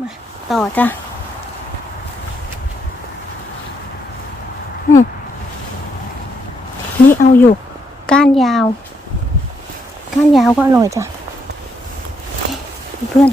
มาต่อจ้ะนี่เอาอยู่ ก้านยาว ก้านยาวก็อร่อยจ้ะเพื่อน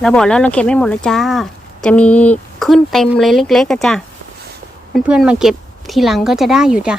เราบอกแล้วเราเก็บไม่หมดแล้วจ้า จะมีขึ้นเต็มเลยเล็กๆอะจ้ะเพื่อนๆมาเก็บทีหลังก็จะได้อยู่จ้ะ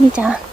นี่จ้ะ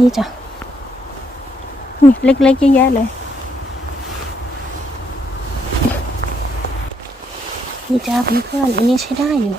นี่จ้ะนี่เล็กๆเยอะแยะเลย นี่จ้าเพื่อนๆอันนี้ใช้ได้อยู่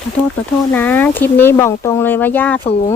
ขอโทษขอโทษนะ คลิปนี้บอกตรงเลยว่าหญ้าสูง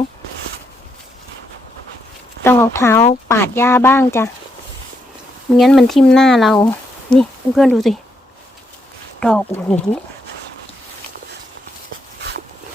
ต้องเอาเท้าปาดหญ้าบ้างจ้ะไม่งั้นมันทิ่มหน้าเรา นี่เพื่อนๆดูสิ ดอกโอ้โห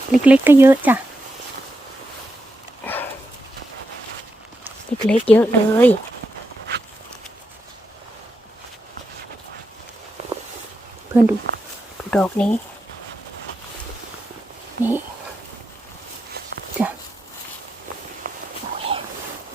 เล็กๆก็เยอะจ้ะ เล็กเยอะเลย เพื่อนดูดูดอกนี้ นี่จ้ะโอ้ย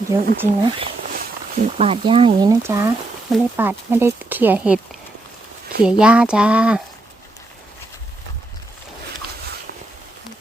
เยอะจริงๆนะมีปาดหญ้าอย่างนี้นะจ๊ะไม่ได้ปาดไม่ได้เขี่ยเห็ด เขี่ยหญ้าจ้า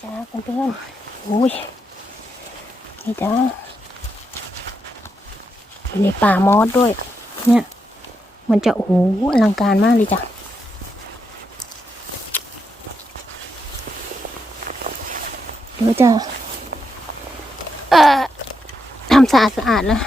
จ้าเพื่อนๆโอ้ยนี่จ้า อยู่ในป่ามอสด้วย เนี่ย มันจะโอ้โหอลังการมากเลยจ้ะเดี๋ยวจะ เอ่อทำสะอาดสะอาดแล้ว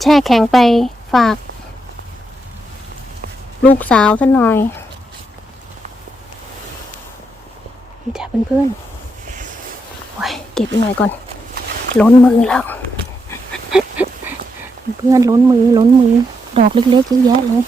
แช่แข็งไปฝาก ลูกสาวท่านหน่อยนี่จ้ะเพื่อนๆโอ้เก็บหน่อยก่อน ล้นมือแล้ว พื่อนล้นมือล้นมือ ดอกเล็กๆเยอะแยะเลย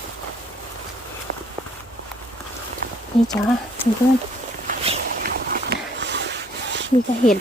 นี่จ้าเพื่อนมีกระเห็ด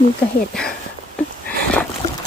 มีกระเห็ด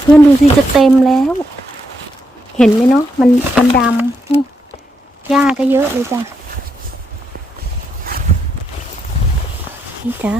เพื่อนดูสิจะเต็มแล้ว เห็นไหมเนาะมันมันดำนี่หญ้าก็เยอะเลยจ้ะนี่จ้า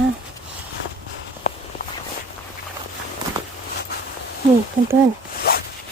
นี่เพื่อน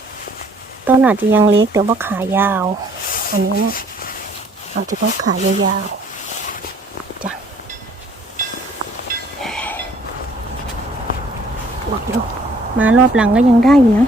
ๆ ต้นอาจจะยังเล็กแต่ว่าขายาว อันนี้เนี่ยเอาเฉพาะขายาวๆจ้ะบอกดูมารอบหลังก็ยังได้อยู่นะ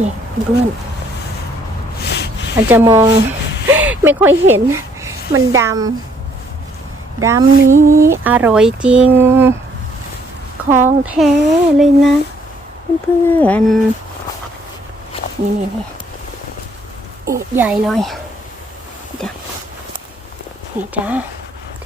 นี่ เพื่อนมันจะมอง ไม่ค่อยเห็น มันดำ ดำนี้อร่อยจริง ของแท้เลยนะเพื่อนนี่นี่นี่นี่ใหญ่หน่อยจ้ะนี่จ้า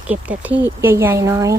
เก็บแต่ที่ใหญ่ๆหน่อย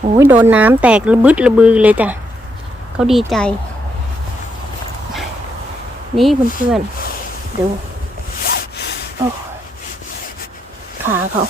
โอ้ยโดนน้ำแตกระบึดระบือเลยจ้ะเขาดีใจ นี่เพื่อนๆ ดูโอ้ขาเขา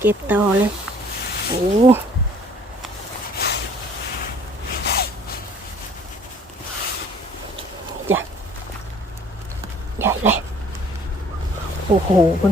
เก็บต่อเลย โอ้จ้ะใหญ่เลย โอ้โห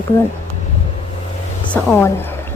เพื่อนๆ สะออน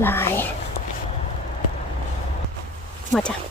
ลาย มาจ้ะ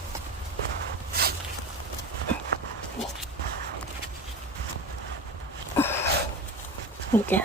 นี่จ้ะ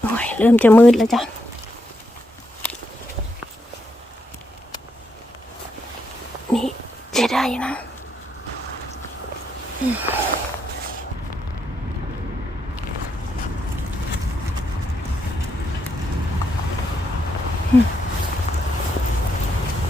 โอ้ยเริ่มจะมืดแล้วจ้ะนี่ใช้ได้นะอืมอืม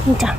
นี่จ้ะ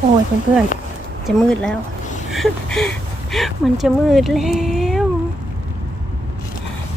โอ้ยเพื่อนๆ จะมืดแล้ว มันจะมืดแล้ว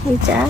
นี่จ้า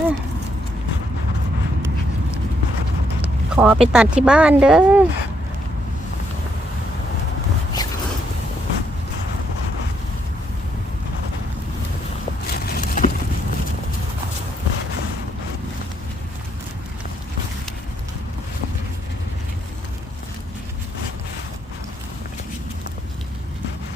ขอไปตัดที่บ้านเด้อ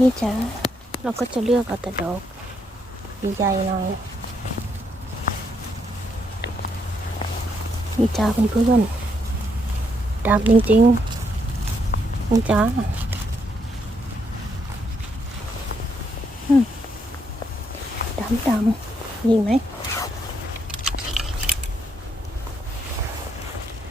นี่จ้ะเราก็จะเลือกเอาแต่ดอกใหญ่ๆหน่อยนี่จ้าเพื่อนๆดำจริงๆนี่จ้าดำดำมีอีกไหม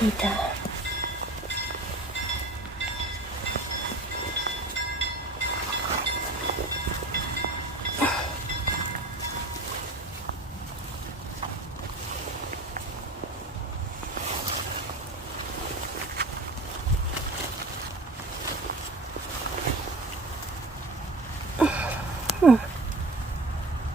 นี่จ้า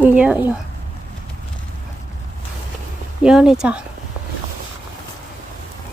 มี เยอะอยู่ เยอะเลยจ้ะ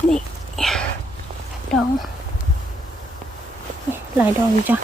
นี่ดอกหลายดอกอยู่จ้ะ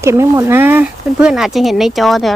เก็บไม่หมดนะ เพื่อนๆอาจจะเห็นในจอแต่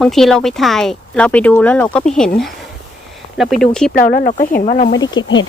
บางทีเราไปถ่าย เราไปดูแล้วเราก็ไปเห็น เราไปดูคลิปเราแล้วเราก็เห็นว่าเราไม่ได้เก็บเห็ด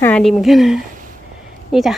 หาดีเหมือนกันนี่จ้ะ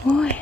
โอ้ย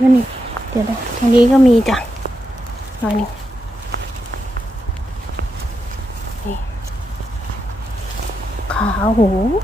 นี่เดี๋ยวนะตรงนี้ก็มีจ้ะหน่อยหนึงนี่ขาโห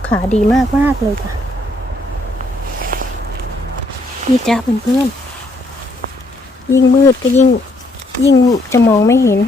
ขาดีมากมากเลยจ้ะนี่จ้ะเพื่อนๆยิ่งมืดก็ยิ่งยิ่งจะมองไม่เห็น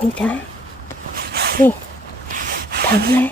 นี่จ้ะนี่ถังเลย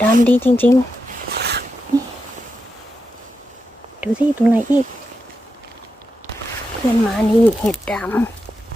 ดำดีจริง ๆ นี่ ดูสิตรงไหนอีก เพื่อนมานี่เห็ดด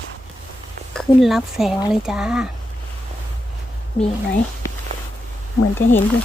ำขึ้นรับแสงเลยจ้า มีอีกไหมเหมือนจะเห็นอยู่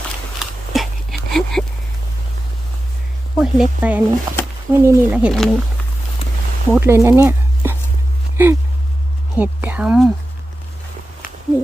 โอ้ยเล็กไปอันนี้ไม่นี่นี่เราเห็นอันนี้มุดเลยนะเนี่ย เห็ดดำนี่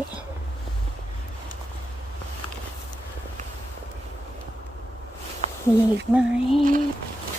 มีอีกไหม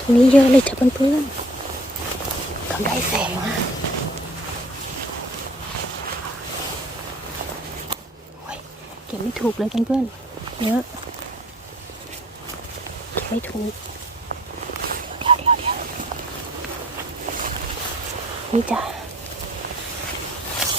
ตรงนี้เยอะเลยจ้ะเพื่อนๆเขาได้แสงอะโอ้ยเก็บไม่ถูกเลยเพื่อนๆเยอะเก็บไม่ถูกเดี๋ยวเดี๋ยวเดี๋ยวนี่จ้ะ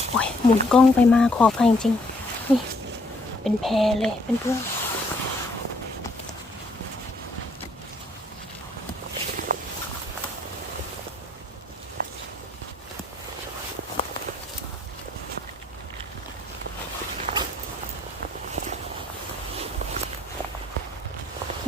โอ้ยหมุนกล้องไปมาขออภัยจริงๆนี่เป็นแพรเลยเพื่อนๆ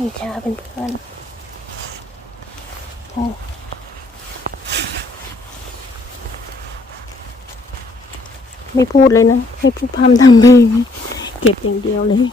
นี่จ้าเป็นเพื่อนโอ้ไม่พูดเลยนะไม่พูดพร่ำทำเพลงเก็บอย่างเดียวเลย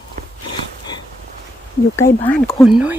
อยู่ใกล้บ้านคนด้วย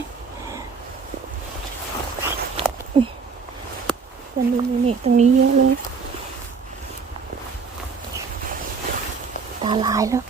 อุ๊ยตรงนี้นี่ตรงนี้เยอะเลย ตาลายแล้ว